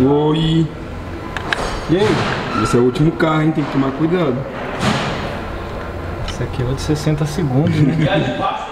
Oi. E aí? Esse é o último carro, hein? Tem que tomar cuidado. Esse aqui é o de 60 segundos, né?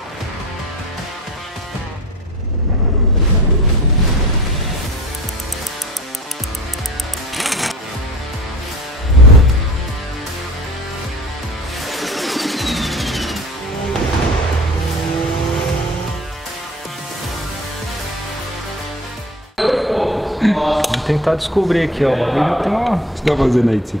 Vamos tentar descobrir aqui, ó. O bagulho tem uma. O que você tá fazendo aí, Tsi?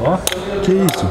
Ó. Que isso?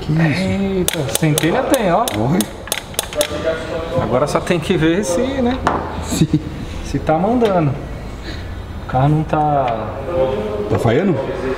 Que isso? Eita, centelha tem, ó. Morre? Agora só tem que ver se, né? Sim. Se tá mandando. O carro não tá. Tá falhando?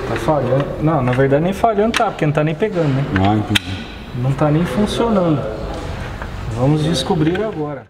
Tá falhando. Não, na verdade nem falhando tá, porque não tá nem pegando, né? Ah, entendi. Não tá nem funcionando. Vamos descobrir agora.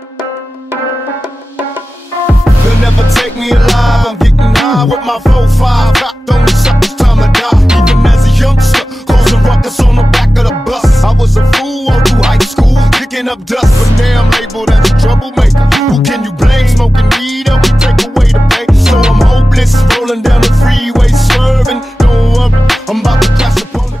With my 4-5. Cocked on the suckers, time to die. Even as a youngster, causing ruckus on the back of the bus. I was a fool all through high school, kicking up dust. But now I'm labeled as a troublemaker. Who can you blame? Smoking weed, help me take away the pain. So I'm hopeless, rolling down the freeway, swerving. Don't worry, I'm about to crash upon it.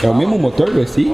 É o mesmo motor do SI?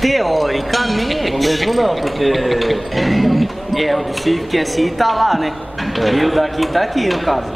Teoricamente. O mesmo não, porque É, o do Civic SI tá lá, né? E o daqui tá aqui, no caso.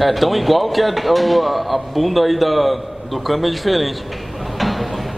é tão igual que a, a- a bunda aí da, do câmbio é diferente.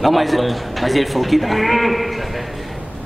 Não, mas, frente. mas ele falou que dá.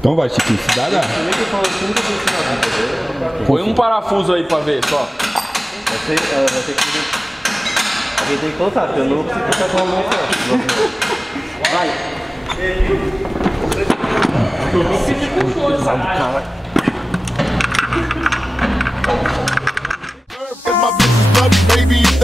Então vai, Chiquinho, se dá, dá. Põe um parafuso aí pra ver só. Vai ter, vai ter que. Alguém tem que contar, porque eu não consigo ficar com a mão só. Vai. Cause my bitch is bloody, baby. If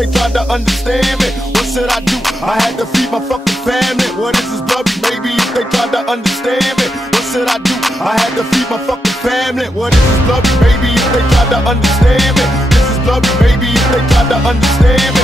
they tried to understand me, what should I do? I had to feed my fucking family. What is this bloody, baby? If they tried to understand me, what should I do? I had to feed my fucking family. What is this bloody, baby? If they tried to understand me, this is bloody, baby. If they tried to understand me,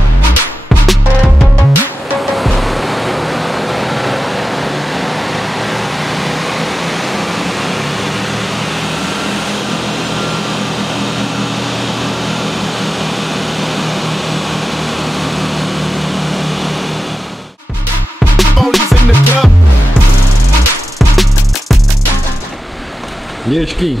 E aí, Chiquinho?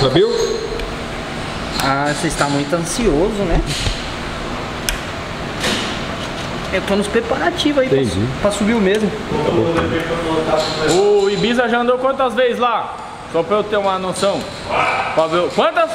Sabiu? Ah, você está muito ansioso, né? Eu tô nos preparativos aí pra, Entendi. pra subir o mesmo. O Ibiza já andou quantas vezes lá? Só pra eu ter uma noção. Pra ver. o- Quantas?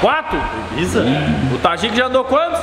Quatro? Isa? O Tajik já andou quantos?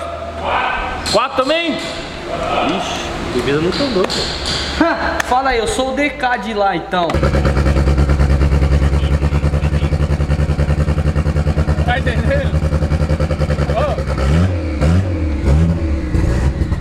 Quatro também? Ixi, bebida nunca andou. Fala aí, eu sou o DK de lá então. Tá entendendo? Ô.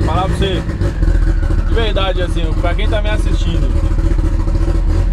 Falar pra você. De verdade, assim, pra quem tá me assistindo.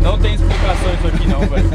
Não tem explicação isso aqui não, velho.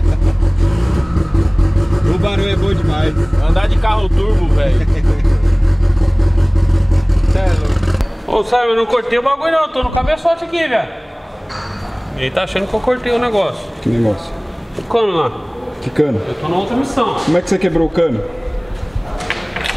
O barulho é bom demais. Andar de carro turbo, velho. É louco. Ô, sabe, eu não cortei o bagulho não, tô no cabeçote aqui, velho. Ele tá achando que eu cortei o negócio. Que negócio. O cano lá. Que cano? Eu tô na outra missão. Como é que você quebrou o cano?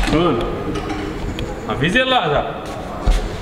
Cano. Avisa ele lá já.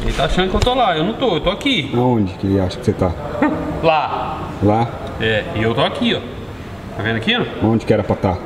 Ele tá achando que eu tô lá, eu não tô, eu tô aqui. Aonde que ele acha que você tá? Lá. Lá? É, e eu tô aqui, ó. Tá vendo aqui, ó? Onde que era pra estar?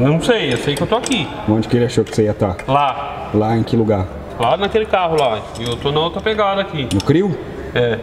Não sei, eu sei que eu tô aqui. Onde que ele achou que você ia estar? Lá. Lá em que lugar? Lá naquele carro lá. E eu tô na outra pegada aqui. No CRIO? É.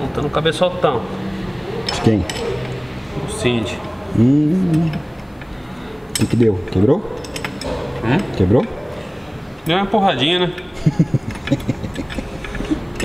Montando o cabeçotão. De quem? O Cindy. O que, que deu? Quebrou? Quebrou? Deu uma empurradinha, né?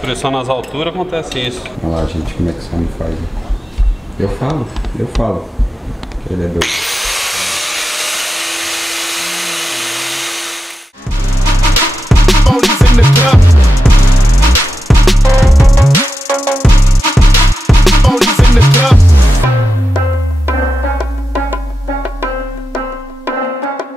Pressão nas alturas acontece isso. Olha lá, gente, como é que esse homem faz. Eu falo, eu falo. Ele é doido.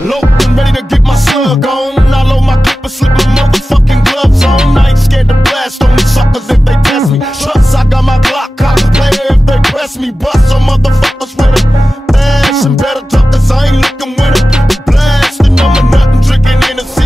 I'm low and ready to get my slug on. I load my clip and slip my motherfucking gloves on. I ain't scared to blast on these suckers if they test me. Trust, I got my Glock cock player if they press me. Bust some motherfuckers with a bash and better talk cause I ain't looking with a blast. And I'm a nut and drinking Hennessy.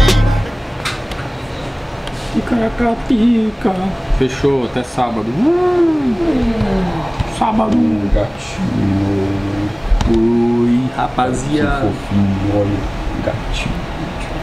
Ticaracatica. Fechou, até sábado. Sábado. Gatinho. Oi, Que rapaziada. fofinho, olha. Gatinho.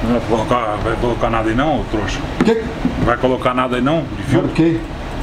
Não vai colocar, vai colocar nada aí não, ô trouxa? O quê? Não vai colocar nada aí não? De filme? o quê?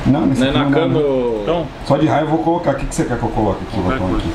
Não, nesse Não é na cama, não. ô- Então, Só de raiva eu vou colocar. O que, que você quer que eu coloque aqui, Qualquer coisa. aqui?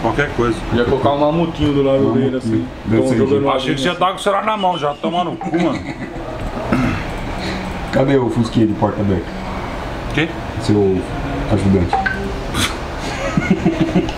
qualquer coisa. Ia colocar um mamutinho do lado dele assim. Jogando isso. Achei que você aguinha, tá com o celular na mão já, tomando cu, mano. Cadê o Fusquinha de porta aberta? O quê? Seu ajudante.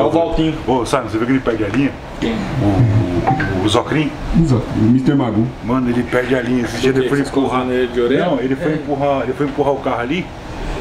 assim. É o Valtinho. Ô, sabe, você viu que ele perde a linha? Quem? O, o, o Zocrin? Exato. O Mr. Magu. Mano, ele perde a linha. Esse dia ele foi empurrar. ele de orelha? Não, ele foi empurrar, ele foi empurrar o carro ali.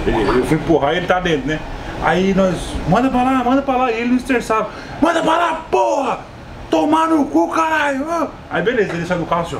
Ele, ele foi empurrar e ele tá dentro, né? Aí nós, manda pra lá, manda pra lá. E ele não estressava. Manda pra lá, porra! Tomar no cu, caralho! ah." Aí beleza, ele saiu do carro assim, ó.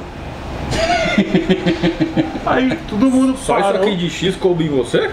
Aí todo mundo Só isso parou. aqui de X coube em você?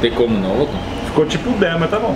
Tem como não, Valtão? Ficou tipo 10, mas tá bom.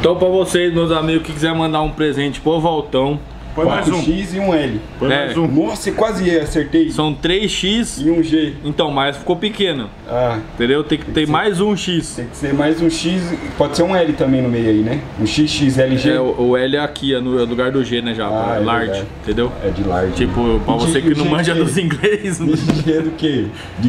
Então pra vocês, meus amigos, que quiser mandar um presente pro Valtão, Põe mais um. 4X e um L. Põe É. mais um. Nossa, quase acertei. são 3X, E um G. então, mas ficou pequeno, Ah, entendeu? Tem que ter mais um X. tem que ser mais um X. Pode ser um L também no meio aí, né? Um XXLG. É, o, o L é aqui, é no é lugar do G, né, já, Ah, é large, verdade. entendeu? É de large. Tipo, pra E você que e não manja de- dos inglês, o G é do quê? De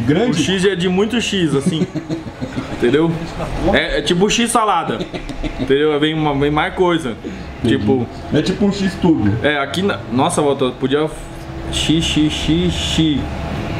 grande? X é de muito X, assim, entendeu? É, é tipo X salada, entendeu? Vem, uma- vem mais coisa, tipo... É tipo um X tudo. É, aqui na. Nossa, volta, podia. X, X, X, X.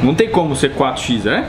Não tem como ser 4X, é?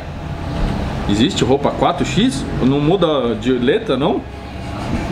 Existe roupa 4X? Não muda de letra, não?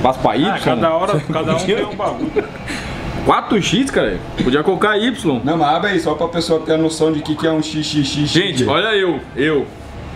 Passa pra Y? Ah, cada hora, cada um tem um bagulho. 4X, cara? Podia colocar Y. Não, mas abre aí, só pra pessoa ter a noção de que, que é um XXX. Gente, olha eu, eu.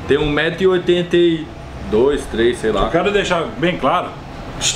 Tenho 1,82m, 3, sei lá. Quero deixar bem claro.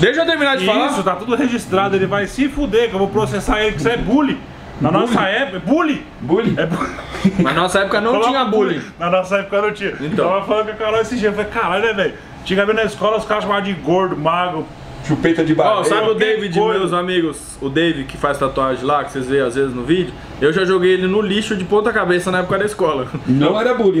Deixa eu terminar de falar. Isso, tá tudo registrado. Ele vai se fuder, que eu vou processar ele, que isso é bullying. Na nossa época, bullying. Bullying? É bullying. Mas na nossa época não tinha bullying. Na nossa época não tinha. Então. Tava falando com a Carol esse dia. Eu falei, caralho, né, velho? Antigamente na escola os caras chamavam de gordo, magro. Chupeta de Ó, bala. sabe o David, coisa. meus amigos? O David que faz tatuagem lá, que vocês veem às vezes no vídeo. Eu já joguei ele no lixo de ponta cabeça na época da escola. Não era bullying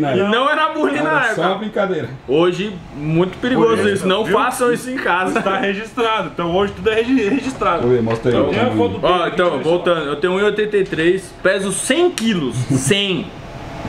na época. não era bullying na Era só uma época. brincadeira. Hoje, muito perigoso Por isso. Não viu? façam isso em casa. Tá registrado. Então hoje tudo é regi- registrado. Deixa eu ver, mostra aí. Então, do Ó, então, voltando. Eu tenho 1,83, peso 100 quilos. 100.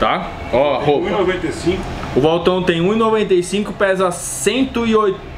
Tá? Ó, roupa. 1,95. O Valtão tem 1,95, pesa 180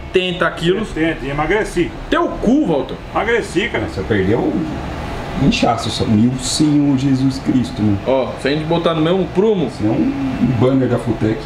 quilos. Tem, tem, emagreci. Teu cu, Valtão. Emagreci, cara. Você perdeu um inchaço só. Meu Senhor Jesus Cristo, mano. Ó, se a gente botar no mesmo prumo, Você é um banner da Futec.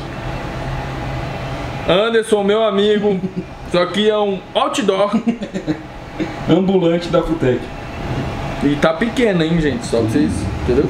Anderson, meu amigo. Isso aqui é um outdoor. Ambulante da Futec. E tá pequeno, hein, gente? Só pra vocês. Entendeu?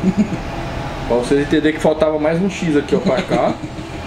pra vocês entenderem que faltava mais um X aqui, ó, pra cá.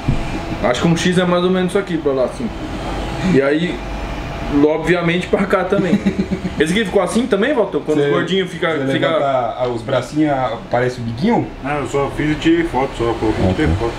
Acho que um X é mais ou menos isso aqui pra lá, assim. E aí, obviamente, pra cá também. Esse aqui ficou assim também, Valtão? Quando Você- os gordinhos fica. Fica... levanta ah, os bracinhos, ah, parece o biquinho? Não, eu só fiz e tirei foto, só coloquei e tirei foto.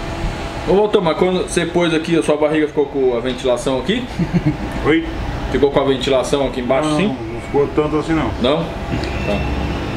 Ô, Valtão, mas quando você pôs aqui, a sua barriga ficou com a ventilação aqui? Oi? Ficou com a ventilação aqui embaixo, Não, sim? não ficou tanto assim não. Não? Tá.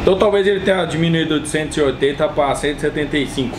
Então talvez ele tenha diminuído de 180 para 175.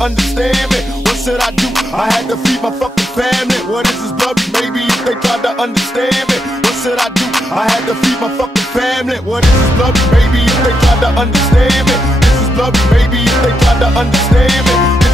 Understand me. What should I do? I had to feed my fucking family. What is this bloody baby if they tried to understand me? What should I do? I had to feed my fucking family. What is this bloody baby if they tried to understand me? This is bloody baby if they tried to understand me.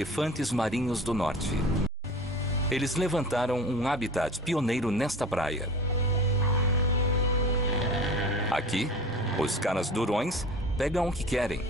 Elefantes marinhos do norte. Eles levantaram um habitat pioneiro nesta praia. Aqui, os caras durões pegam o que querem.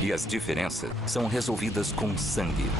E as diferenças são resolvidas com sangue.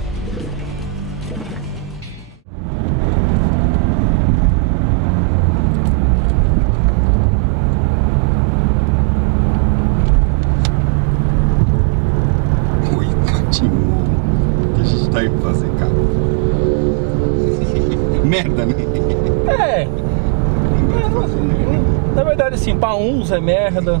Uns é merda,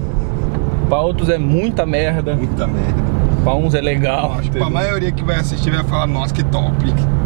pra outros é muita merda, Muita merda. pra uns é legal. Acho que pra maioria que vai assistir vai falar, nossa, que top.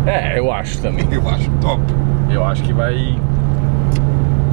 É, eu acho também. Eu acho top. Eu acho que vai.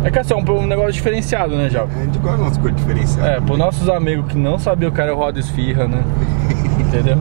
É que assim, é um, um negócio diferenciado, né, Japa? A gente gosta das coisas diferenciadas. É, pros nossos amigos que não sabiam o que era roda esfirra, né? Entendeu?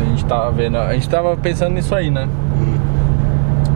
A gente tava vendo, a gente tava pensando nisso aí, né?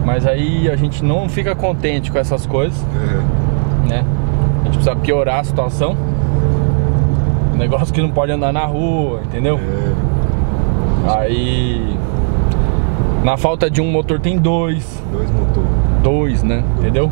Mas aí a gente não fica contente com essas coisas, É. né? Gente precisa piorar a situação. Um negócio que não pode andar na rua, entendeu? É. Aí. Na falta de um motor tem dois. Dois motores. dois, né? Entendeu?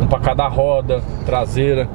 Um pra cada roda traseira.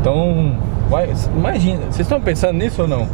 Então, vai, imagina, vocês estão pensando nisso ou não?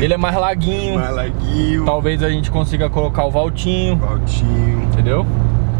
Ele é mais larguinho. Mais larguinho. Talvez a gente consiga colocar o Valtinho, Valtinho. entendeu?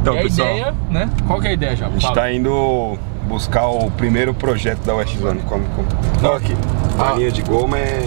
Então, e a pessoal, ideia, né? Qual que é a ideia já? a gente Fala. tá indo buscar o primeiro projeto da West Zone. Como, como... Não, aqui. Ah. A linha de goma é.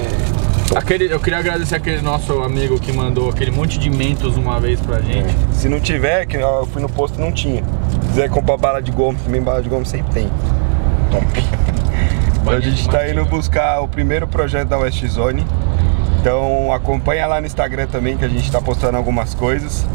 Aquele, eu queria agradecer aquele nosso amigo que mandou aquele monte de mentos uma vez pra gente. Se não tiver, que eu fui no posto e não tinha. Se quiser comprar bala de goma, também bala de goma sempre tem. Então a gente tá indo buscar o primeiro projeto da West Zone. Então acompanha lá no Instagram também que a gente tá postando algumas coisas.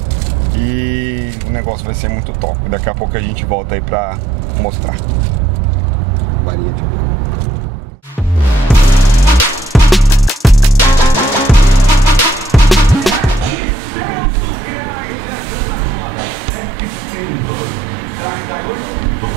E o negócio vai ser muito top. Daqui a pouco a gente volta aí pra mostrar. Varinha de.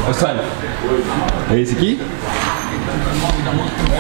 Ô é esse aqui?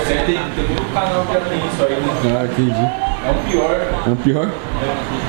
Tem, tem muito canal que já tem isso aí, né? Ah, entendi. É o pior. É o pior?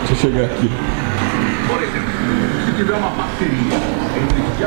Deixa eu chegar aqui.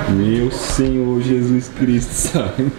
Meu Senhor Jesus Cristo, sabe?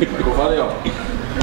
Eu falei, ó.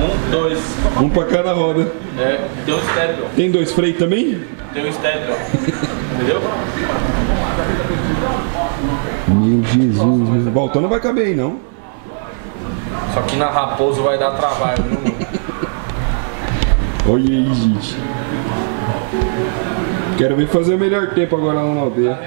Um, dois. Um pra cada roda. É, tem um ó. Tem dois freios também? Tem um ó. Entendeu? Meu Jesus, voltando não vai caber aí não. Só que na Raposo vai dar trabalho, viu? mano? Olha aí, gente. Quero ver fazer o melhor tempo agora lá na aldeia.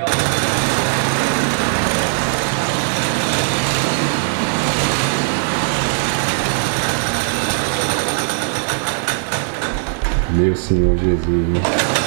Meu Senhor Jesus. né?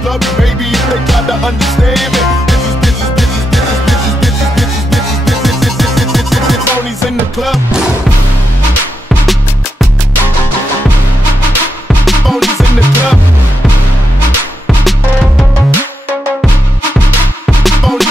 messed up, maybe if they try to understand it. Bitches, bitches, bitches, bitches, bitches, bitches, bitches, bitches, bitches, bitches, bitches, bitches, bitches, in the club. In the club.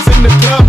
In the club.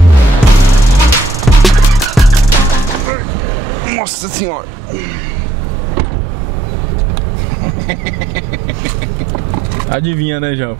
Adivinha, né, João?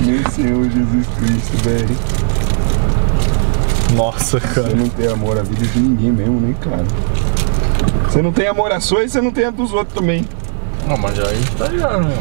Meu Senhor Jesus Cristo, velho. Nossa, Você cara. não tem amor à vida de ninguém mesmo, nem cara. Você não tem amor à sua e você não tem a dos outros também. Não, mas já aí tá ligado, né?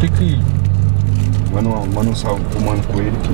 Tem que. Manda, um- manda um salve pro Mano Coelho aqui.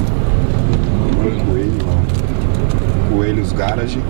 Mano Coelho lá. Coelhos Garage.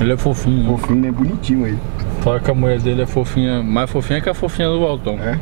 Ele é fofinho. né? Fofinho, né? Bonitinho ele. Fala que a mulher dele é fofinha, mais fofinha que a fofinha do Valtão. É?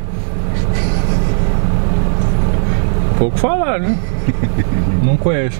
Pouco falar, né? Não conheço.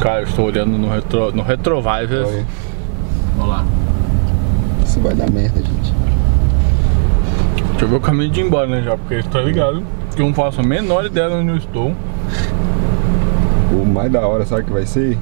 Cara, eu estou olhando no, retro, no Retrovisor. Olha. Olha lá. Isso vai dar merda, gente. Deixa eu ver o caminho de ir embora, né, já? Porque tá ligado que eu não faço a menor ideia de onde eu estou. O mais da hora, sabe o que vai ser?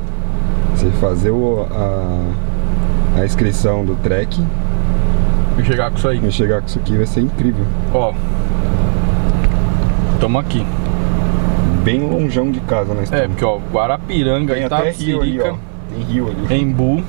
Você fazer o, a, a inscrição do trek E chegar com isso aí. e chegar com isso aqui vai ser incrível. Ó. Tamo aqui. Bem longeão de casa nós É, estamos. porque ó, Guarapiranga, Tem até rio ali, Itapirica, ó. Tem rio ali. Embu.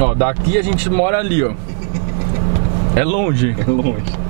Ó, daqui a gente mora ali, ó. É longe. É longe.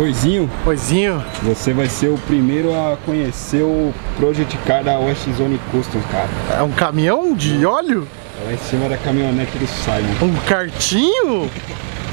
Oizinho, Poizinho. você vai ser o primeiro a conhecer o Project Car da West Zone Custom, cara. É um caminhão de óleo? É Lá em cima da caminhonete do Simon. Um kartinho?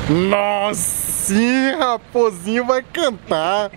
Nossa, sim, raposinho vai cantar.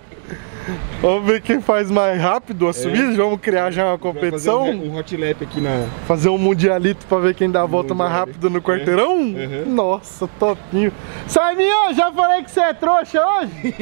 Vamos ver quem faz mais rápido a subida. Vamos criar já uma competição. fazer um, um hot lap aqui na. Fazer um mundialito pra ver quem dá a volta mais rápido no quarteirão? Uhum. Nossa, topinho. Saiminho, já falei que você é trouxa hoje?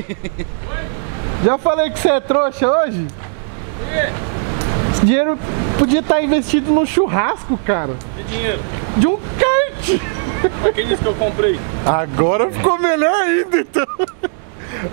já falei que você é trouxa hoje? Esse dinheiro podia estar investido num churrasco, cara. Que dinheiro? De um kart. Mas quem disse que eu comprei? Agora ficou melhor ainda, então.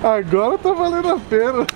Agora tá valendo a pena.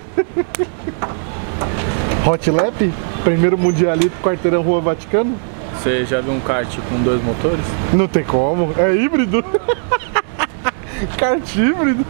Hot Lap? Primeiro mundialito, quarteirão Rua Vaticano? Você já viu um kart com dois motores? Não tem como, é híbrido. Kart híbrido.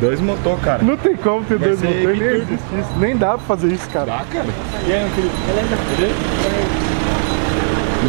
Dois motor, cara. Não tem como ter Vai dois motores, nem existe isso. Nem dá pra fazer isso, cara. Dá, cara. E aí, meu? Beleza?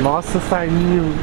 Nossa, Saininho.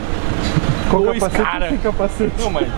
Com Dois capacete cara. sem capacete? Não, mas.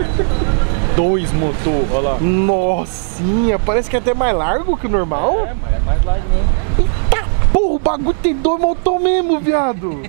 Dois motor, olha lá. Nossa, parece que é até mais largo que o normal. É, mas é mais largo mesmo. Eita porra, o bagulho tem dois motor mesmo, viado.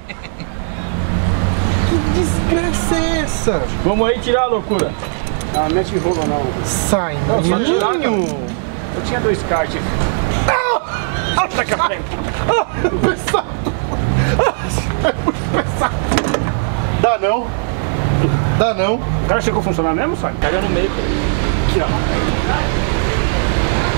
que desgraça é essa? Vamos aí tirar a loucura. Ah, mete rolo não. Sai, Não, só tirar. Eu tinha dois kart. Ataca a frente. Pesado. É muito pesado. Dá não. Dá não. O cara chegou a funcionar mesmo, Sai? Pega no meio. Aqui, ó.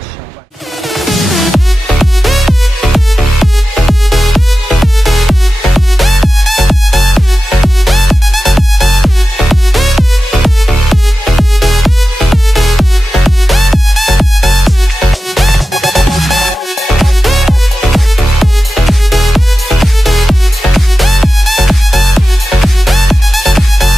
Que.